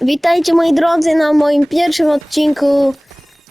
Witajcie moi drodzy na moim pierwszym odcinku.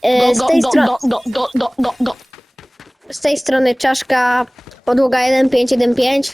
E, z, tej stro- z tej strony czaszka, podłoga 1515.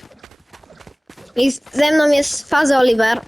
I z- ze mną jest Fazy Oliver.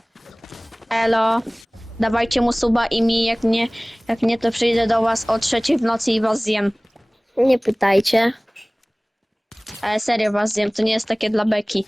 Elo. Dawajcie mu suba i mi, jak nie, jak nie, to przyjdę do was o trzeciej w nocy i was zjem. Nie pytajcie. Ale serio was zjem, to nie jest takie dla beki.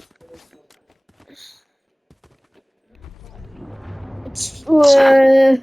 Eee,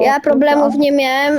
ja problemów nie miałem.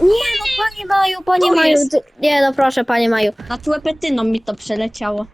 Nie no, panie Maju, panie Maju. jest- ty- Nie no, proszę, panie Maju. Nad łepetyną mi to przeleciało.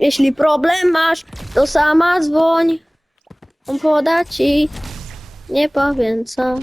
Jeśli problem masz, to sama dzwoń. On poda ci. Nie powiem co.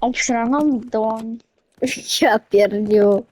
Obsraną dłoń. Ja pierdziu.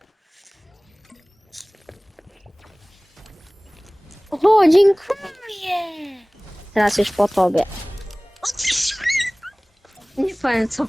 O, dziękuję. Teraz już po tobie. Nie powiem co.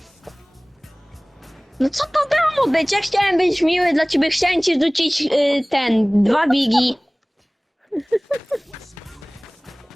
No co to miało być? Ja chciałem być miły dla ciebie, chciałem ci rzucić y, ten, dwa bigi.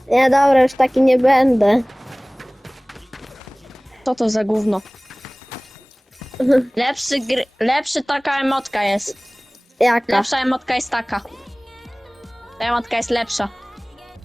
Nie, dobra, już taki nie będę. Co to za gówno? Lepszy, gry, lepszy taka emotka jest. Jaka? Lepsza emotka jest taka. Ta emotka jest lepsza.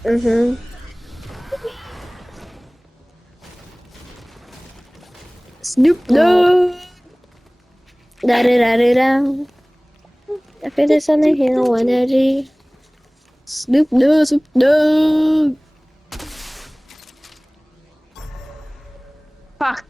Mhm. Snoop Dogg. Dary, dary, da. I feel this on the hill energy. Snoop Dogg, Snoop Dogg. Fach.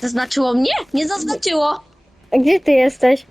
Zaznaczyło mnie? Nie zaznaczyło. A gdzie ty jesteś?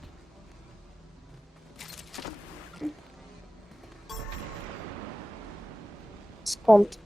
Skąd?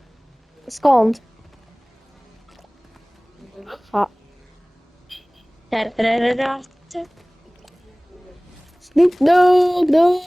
Skąd? Snoop Dogg, Dogg.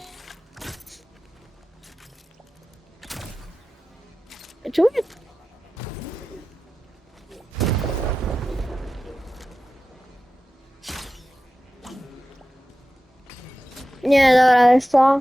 Nie, dobra, jest co?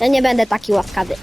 Ja nie będę taki łaskawy.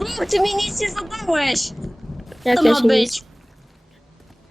No, ty mi nic nie zadałeś. Jak to ja ma się być?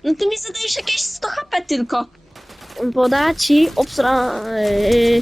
No ty mi zadajesz jakieś 100 HP tylko. Poda ci obsra... Yy,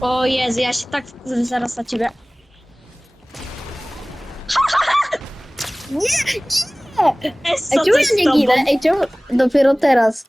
O Jezu, ja się tak zaraz na ciebie. Nie, nie! Ej, czemu ja nie ginę? Ej, czemu dopiero teraz?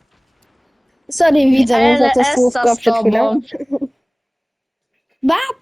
Sorry, widzę za to słówko przed chwilą. Bab!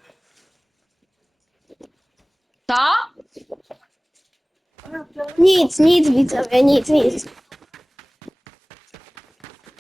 Co? Nic, nic, widzowie, nic, nic.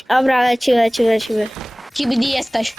Dobra, leci, leci, lecimy. Kibidi jesteś.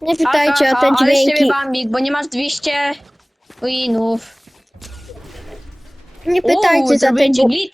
Nie pytajcie o te Ale z ciebie dźwięki. bambik, bo nie masz 200 winów. Nie pytajcie za te zrobiłem ci dźwięki.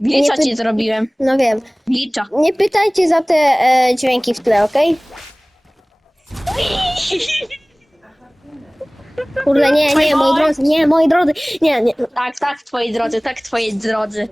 Glitcha Nie ci py- zrobiłem. No wiem. Glitcha. Nie pytajcie za te e, dźwięki w tle, okej? Kurde, nie, nie, moi drodzy, nie, moi drodzy, nie, nie. Tak, tak, twoi drodzy, tak, twoi drodzy.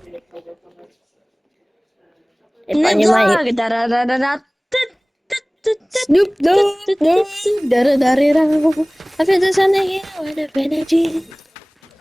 Ej, Panie Maju. tak, dararara, ty, ty, ty, ty. Snoop Dogg, dara, dara, dara. I feel with the energy.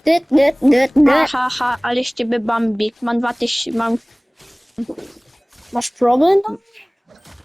Dit, dit, Ha, dit. ha, ha, ale z ciebie bambik. Mam 2000, mam, Masz problem?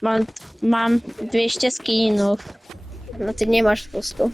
mam, mam 200 skinów. No ty nie masz po prostu.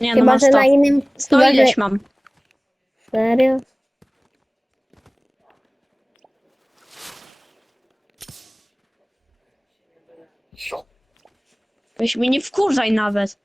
Nie no, Chyba, mam że 100. na innym... 100 chyba, ileś że... mam. Serio? Weź mnie nie wkurzaj nawet.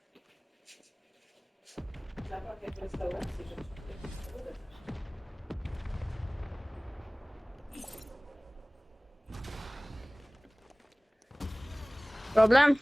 Problem?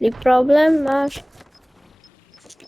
Jeśli problem masz...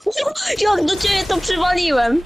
Jak do ciebie to przywaliłem?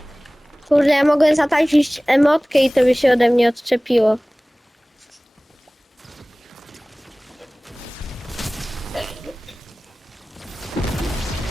Kurde, ja mogłem zatańczyć emotkę i to by się ode mnie odczepiło.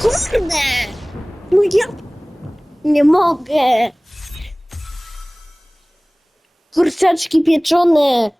Kurde! No ja... Nie mogę! Kurczaczki pieczone.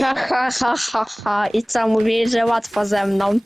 Ha, ha, ha, ha, ha. I co, mówili, że łatwo ze mną.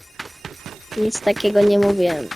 Nic takiego nie mówiłem.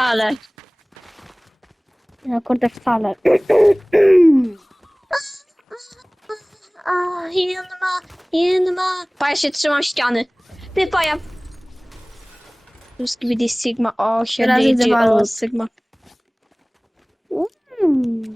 Ale. No kurde, wcale. A, Inma, Inma. Pa, ja się trzymam ściany. Ty, pa, ja... Ruski widzi Sigma, o, się Teraz widzę DG, o, walut. Sigma. Mm.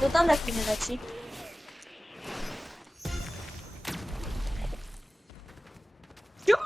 To daleko nie leci.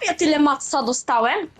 Ja tyle matca dostałem?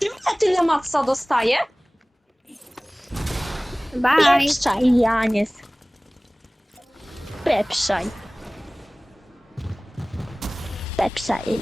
Czemu ja tyle matca dostaję? Bye. Peprzaj, Janies. Peprzaj. Peprzaj.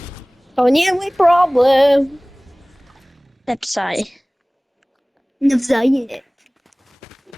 To nie mój problem. Peprzaj. Nawzajem.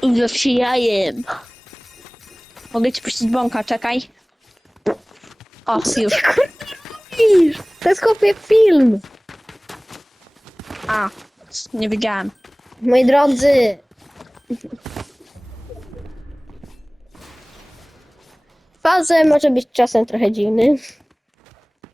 Już jajem. Mogę ci puścić bąka, czekaj. O, już. Widzisz, To jest chłopie film. A, nie wiedziałem. Moi drodzy. Fazę może być czasem trochę dziwny.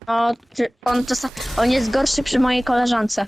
O, czy on, czasem, on jest gorszy przy mojej koleżance.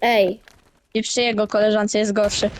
Ej, I przy jego koleżance jest gorszy.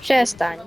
przestań.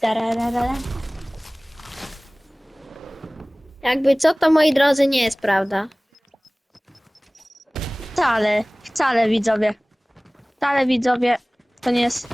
Tararara. Jakby co to moi drodzy nie jest prawda. Wcale, wcale widzowie. Wcale widzowie, to nie jest...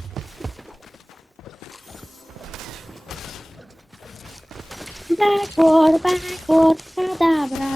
Backward, backward, kadabra.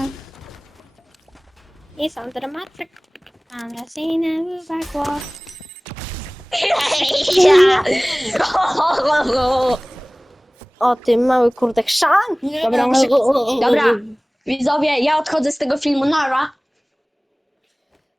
Jest under matrix. Under scene, backward. O, ty mały kurde chrzan. Dobra, muszę... Dobra, widzowie, ja odchodzę z tego filmu, nara.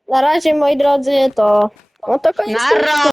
Na razie moi drodzy to... No to koniec. Nara.